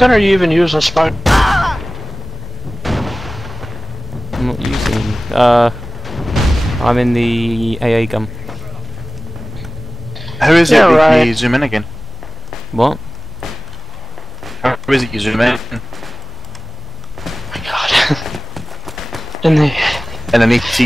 gun are you even using, Spike? I'm not using. Uh, I'm in the AA gun. How is Yeah, it that right. you zoom in again? What? How is it you zoom in? my god. In the... In an AT.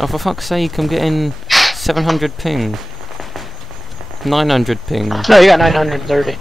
Oh, for fuck's sake! I'm getting 700 ping. 900 ping. No, you got 930.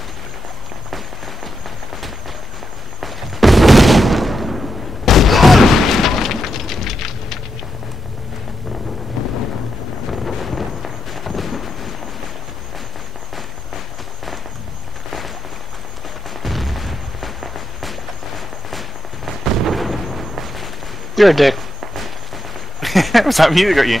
You're a dick. Was that me that got you?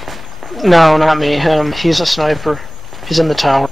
No, not me. Him. He's a sniper. He's in the tower.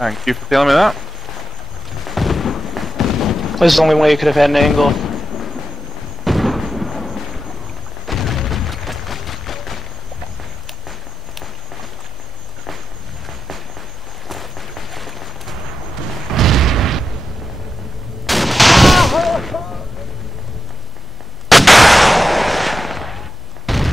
Thank you for telling me that. This is the only way you could have had an angle.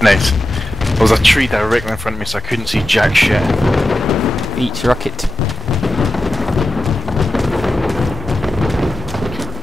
Nice. There was a tree directly in front of me so I couldn't see jack shit. Each rocket.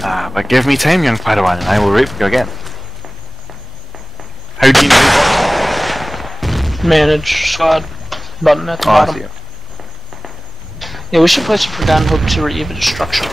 Ah, but give me time, young Padawan, and I will rape you again. How do you know Manage squad button at the Oh, I bottom. It. Yeah, we should place a Forgotten Hope to even destruction.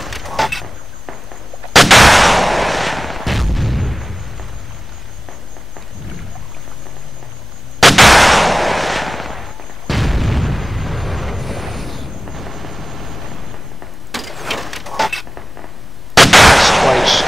Twice.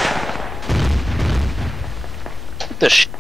Sh-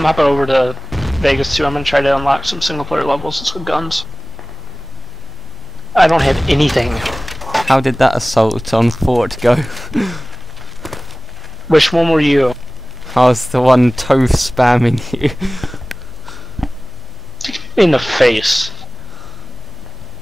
I'm hopping over to Vegas too. I'm gonna try to unlock some single player levels with guns. I don't have anything. How did that assault on Fort go? Which one were you? I was the one TOW spamming you. In the face.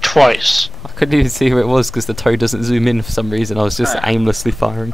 Twice. I couldn't even see who it was because the TOW doesn't zoom in for some reason. I was just aimlessly firing.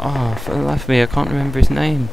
Oh, for the life of me, I can't remember his name.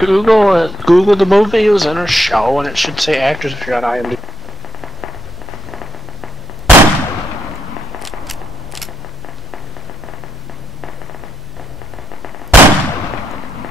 Google it. Google the movie he was in or show, and it should say actors if you're on IMDb.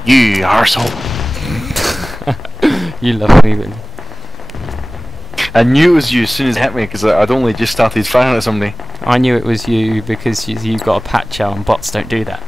You arsehole. You love me, really. I knew it was you as soon as it hit me because I'd only just started firing at somebody. I knew it was you because you, you got a patch out and bots don't do that.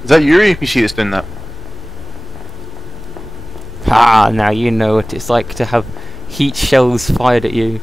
Is that your APC that's doing that? Ah, now you know what it's like to have heat shells fired at you.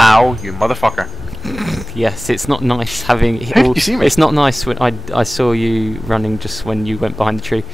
Ow, you motherfucker. Yes, it's not nice having. Did all- you see me? It's not nice when I I saw you running just when you went behind the tree.